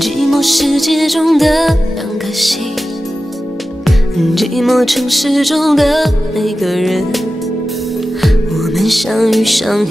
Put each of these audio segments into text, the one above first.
寂寞世界中的两颗心，寂寞城市中的每个人，我们相遇相拥，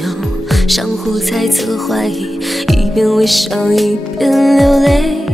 相互猜测怀疑，一边微笑一边流泪。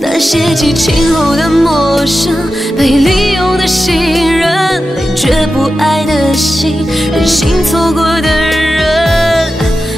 那些激情后的陌生，被利用的信任，累觉不爱的心，任性错过的人，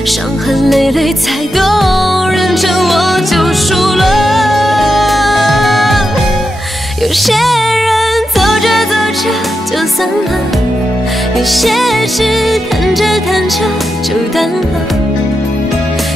伤痕累累才懂，有些人走着走着就散了，有些事谈着谈着就淡了，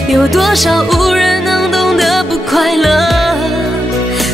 有多少无人能懂的不快乐？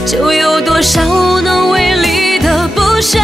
就有多少无能为力的不舍。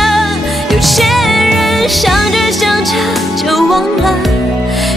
有些人想着想着就忘了，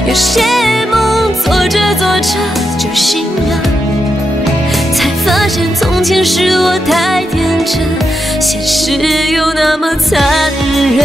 有些梦做着做着就醒了，才发现从前是我太天真，现实又那么残忍。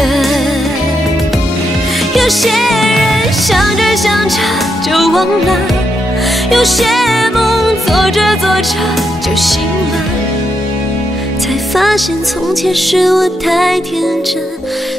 有些人想着想着就忘了，有些梦做着做着就醒了。才发现从前是我太天真，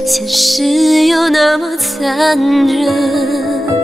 现实又那么残忍。